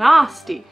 nasty.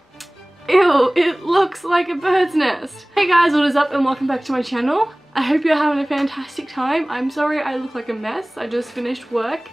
Ew, it looks like a bird's nest. Hey guys, what is up and welcome back to my channel. I hope you're having a fantastic time. I'm sorry I look like a mess. I just finished work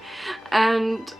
and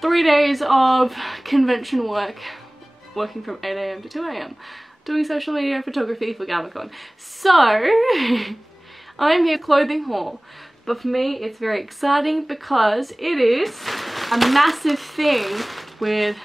three days of convention work, working from 8am to 2am, doing social media photography for GamaCon. So, I'm here clothing haul. But for me, it's very exciting because it is a massive thing with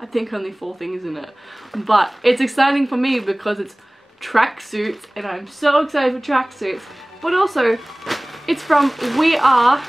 I think only four things in it. But it's exciting for me because it's tracksuits and I'm so excited for tracksuits. But also, it's from We Are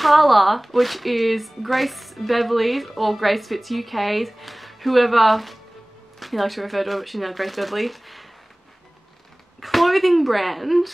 Tala, which is Grace Beverley's or Grace Fits UK's, whoever you like to refer to it, she's now Grace Beverley, clothing brand.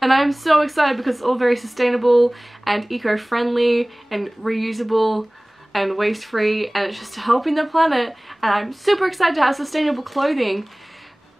And I'm so excited because it's all very sustainable and eco-friendly and reusable and waste free and it's just helping the planet and I'm super excited to have sustainable clothing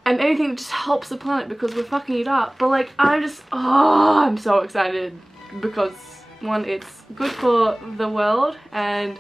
and anything that just helps the planet because we're fucking it up but like I'm just oh I'm so excited because one it's good for the world and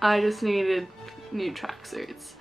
I just needed new tracksuits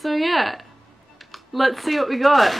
so yeah let's see what we got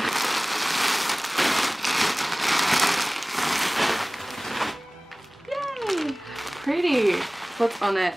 Yay! Pretty. What's on it?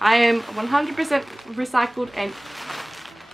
I am 100% recycled and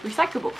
recyclable.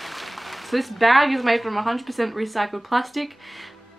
So this bag is made from 100% recycled plastic.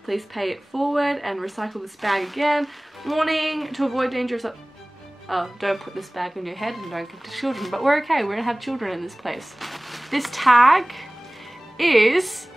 Please pay it forward and recycle this bag again. Warning, to avoid dangerous... Oh, don't put this bag on your head and don't give to children. But we're okay, we're gonna have children in this place. This tag is...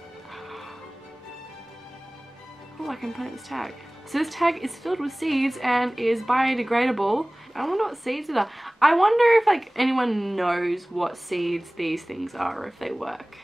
Oh, I can plant this tag. So this tag is filled with seeds and is biodegradable. I wonder what seeds it are. I wonder if like anyone knows what seeds these things are or if they work.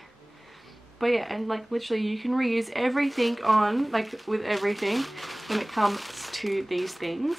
But yeah, and like literally you can reuse everything on, like with everything when it comes to these things.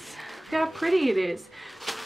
Look how pretty it is.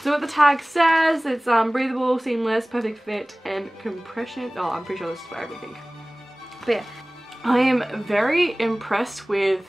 So what the tag says, it's um, breathable, seamless, perfect fit, and compression. Oh, I'm pretty sure this is for everything. But yeah, I am very impressed with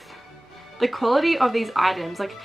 the quality of these items. Like,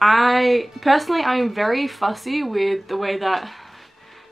I, personally, I am very fussy with the way that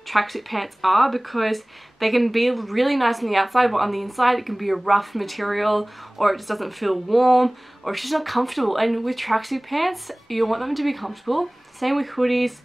tracksuit pants are because they can be really nice on the outside but on the inside it can be a rough material or it just doesn't feel warm or it's just not comfortable. And with tracksuit pants you want them to be comfortable. Same with hoodies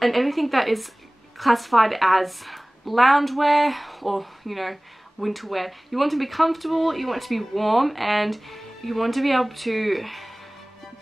and anything that is classified as loungewear or you know winter wear you want to be comfortable you want to be warm and you want to be able to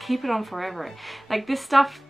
keep it on forever. Like this stuff,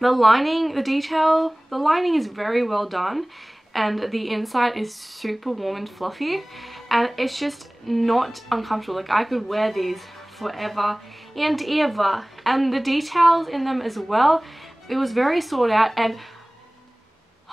the lining, the detail, the lining is very well done and the inside is super warm and fluffy and it's just not uncomfortable. Like I could wear these forever and ever and the details in them as well, it was very sought out and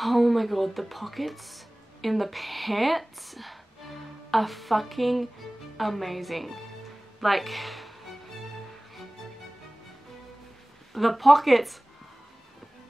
oh my god, the pockets in the pants are fucking amazing like the pockets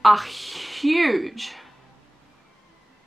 are huge.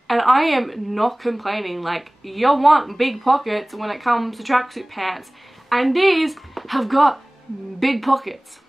And I am not complaining like you want big pockets when it comes to tracksuit pants. And these have got big pockets.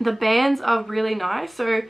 The bands are really nice so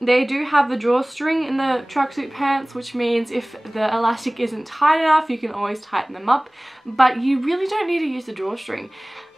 they do have the drawstring in the tracksuit pants which means if the elastic isn't tight enough you can always tighten them up but you really don't need to use the drawstring.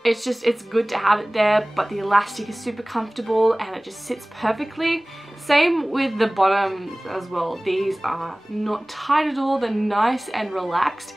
It's just, it's good to have it there but the elastic is super comfortable and it just sits perfectly. Same with the bottoms as well. These are not tight at all, they're nice and relaxed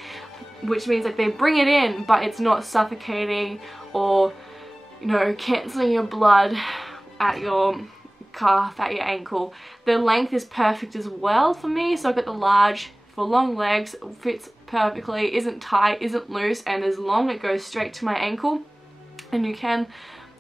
which means like they bring it in but it's not suffocating or you know cancelling your blood at your calf, at your ankle. The length is perfect as well for me, so I've got the large for long legs, fits perfectly, isn't tight, isn't loose, and as long it goes straight to my ankle. And you can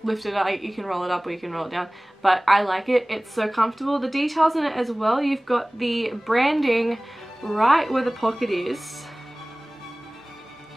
lift it up, you can roll it up or you can roll it down, but I like it. It's so comfortable. The details in it as well, you've got the branding right where the pocket is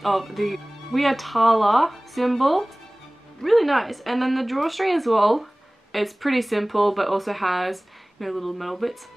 of the We Are Tala symbol. Really nice. And then the drawstring as well it's pretty simple but also has no little metal bits.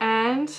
And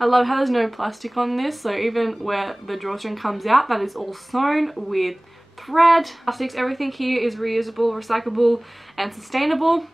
I love how there's no plastic on this, so even where the drawstring comes out, that is all sewn with thread. Plastics, everything here is reusable, recyclable, and sustainable.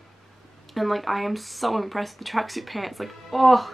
And like, I am so impressed with the tracksuit pants. Like, oh,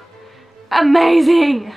amazing!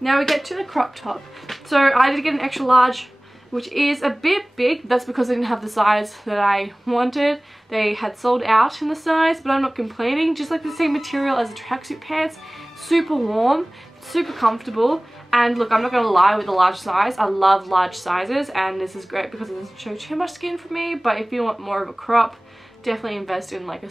Now we get to the crop top. So I did get an extra large which is a bit big. That's because I didn't have the size that I wanted. They had sold out in the size, but I'm not complaining. Just like the same material as the tracksuit pants. Super warm, super comfortable. And look, I'm not going to lie with the large size. I love large sizes and this is great because it doesn't show too much skin for me. But if you want more of a crop, definitely invest in like a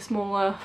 smaller,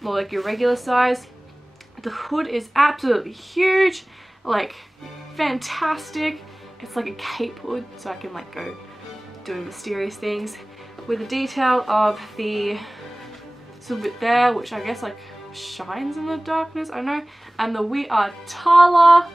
more like your regular size. The hood is absolutely huge, like fantastic. It's like a cape hood so I can like go doing mysterious things. With the detail of the silver there, which I guess like shines in the darkness, I don't know. And the We Are Tala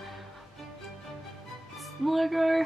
logo.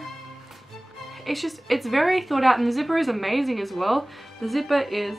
It's just, it's very thought out and the zipper is amazing as well. The zipper is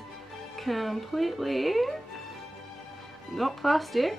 completely not plastic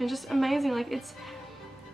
and just amazing. Like it's,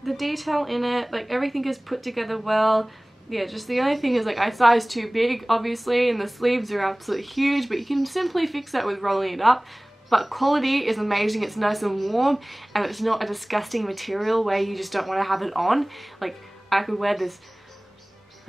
the detail in it, like everything is put together well. Yeah, just the only thing is like I size too big obviously and the sleeves are absolutely huge but you can simply fix that with rolling it up. But quality is amazing, it's nice and warm and it's not a disgusting material where you just don't want to have it on. Like I could wear this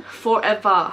forever.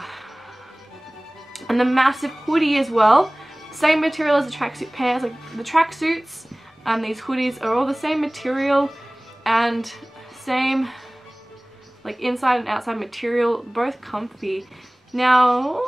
And the massive hoodie as well. Same material as the tracksuit pants, like the tracksuits and these hoodies are all the same material and same like inside and outside material, both comfy. Now,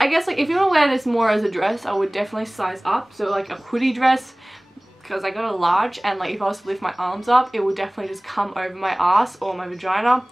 I guess like if you want to wear this more as a dress, I would definitely size up. So like a hoodie dress, because I got a large and like if I was to lift my arms up, it would definitely just come over my ass or my vagina.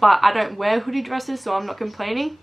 But I don't wear hoodie dresses, so I'm not complaining.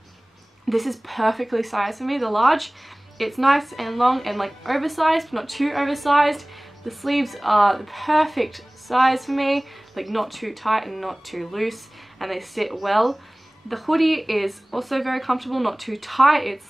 This is perfectly sized for me, the large. It's nice and long and like oversized, but not too oversized. The sleeves are the perfect size for me like not too tight and not too loose and they sit well. The hoodie is also very comfortable not too tight. It's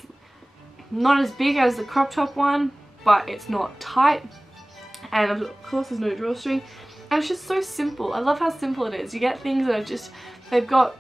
not as big as the crop top one but it's not tight. And of course there's no drawstring. And it's just so simple. I love how simple it is. You get things that are just they've got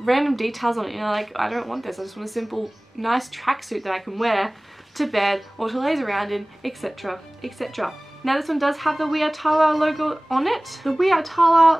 random details on it you know like I don't want this. I just want a simple nice tracksuit that I can wear to bed or to laze around in etc etc now this one does have the We Are logo on it. The We Are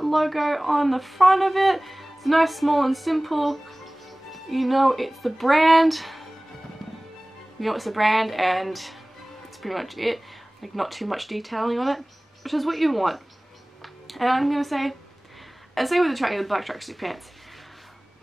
logo on the front of it. It's nice, small and simple. You know it's the brand. You know it's the brand and that's pretty much it. Like not too much detailing on it, which is what you want. And I'm going to say, and same with the track, the black tracksuit pants.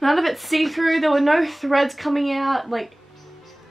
None of it's see-through, there were no threads coming out, like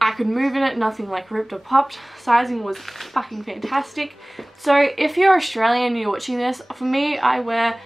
I could move in it, nothing like ripped or popped. Sizing was fucking fantastic. So if you're Australian and you're watching this, for me I wear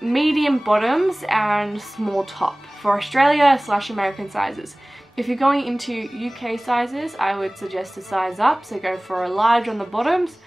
medium bottoms and small top for Australia slash American sizes. If you're going into UK sizes, I would suggest to size up. So go for a large on the bottoms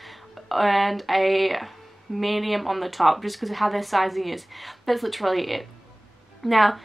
and a medium on the top just because of how their sizing is. That's literally it. Now,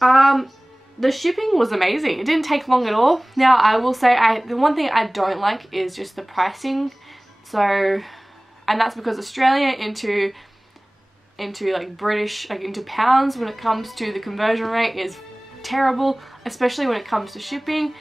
um, the shipping was amazing. It didn't take long at all. Now I will say I the one thing I don't like is just the pricing. So and that's because Australia into into like British like into pounds when it comes to the conversion rate is terrible especially when it comes to shipping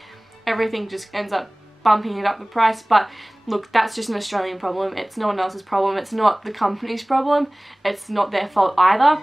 everything just ends up bumping it up the price but look that's just an Australian problem it's no one else's problem it's not the company's problem it's not their fault either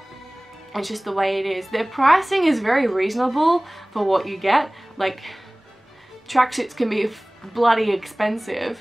it's just the way it is. Their pricing is very reasonable for what you get. Like, tracksuits can be bloody expensive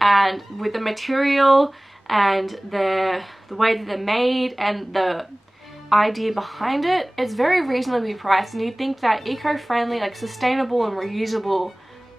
and with the material and the, the way that they're made and the idea behind it, it's very reasonably priced and you think that eco-friendly, like sustainable and reusable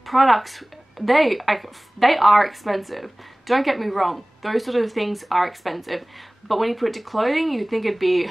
products, they, like, they are expensive. Don't get me wrong, those sort of things are expensive. But when you put it to clothing, you think it'd be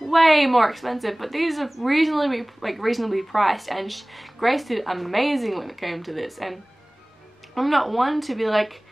way more expensive but these are reasonably like reasonably priced and Grace did amazing when it came to this. And I'm not one to be like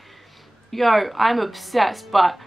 yo I'm obsessed but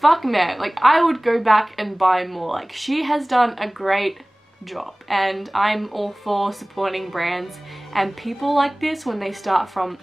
fuck man like I would go back and buy more. Like she has done a great drop and I'm all for supporting brands and people like this when they start from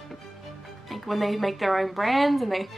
like when they make their own brands and they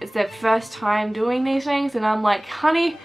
it's their first time doing these things. And I'm like honey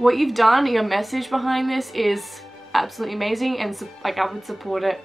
what you've done your message behind this is absolutely amazing and like I would support it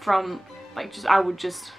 from like just I would just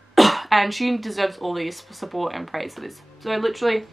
and she deserves all these support and praise for this. So I literally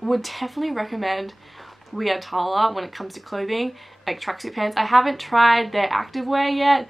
would definitely recommend We Are Tala when it comes to clothing like tracksuit pants. I haven't tried their activewear yet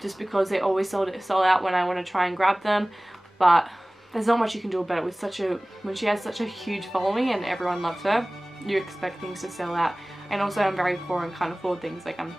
just because they always sold it sold out when I want to try and grab them but there's not much you can do about it with such a when she has such a huge following and everyone loves her you expect things to sell out and also I'm very poor and can't afford things like I'm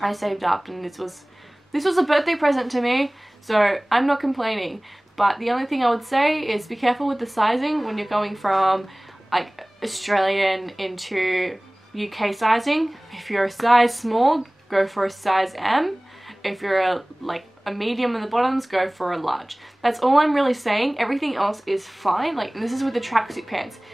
I saved up and this was this was a birthday present to me so I'm not complaining but the only thing I would say is be careful with the sizing when you're going from like Australian into UK sizing if you're a size small go for a size M if you're a like a medium in the bottoms, go for a large. That's all I'm really saying. Everything else is fine. Like, this is with the tracksuit pants.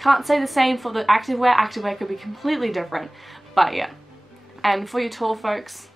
Can't say the same for the activewear. Activewear could be completely different. But yeah. And for you tall folks,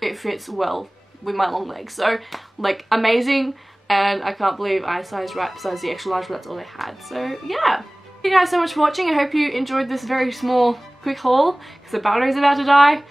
it fits well with my long legs. So, like, amazing. And I can't believe I sized right besides the extra large, but that's all I had. So, yeah. Thank you guys so much for watching. I hope you enjoyed this very small, quick haul because the battery's about to die.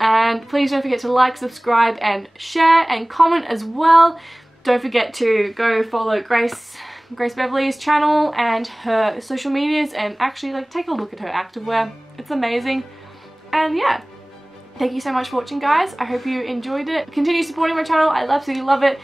And please don't forget to like, subscribe and share and comment as well. Don't forget to go follow Grace Grace Beverley's channel and her social medias and actually like take a look at her activewear. It's amazing. And yeah, thank you so much for watching guys. I hope you enjoyed it. Continue supporting my channel. I absolutely love it.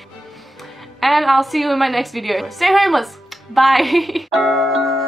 And I'll see you in my next video. Stay homeless. Bye.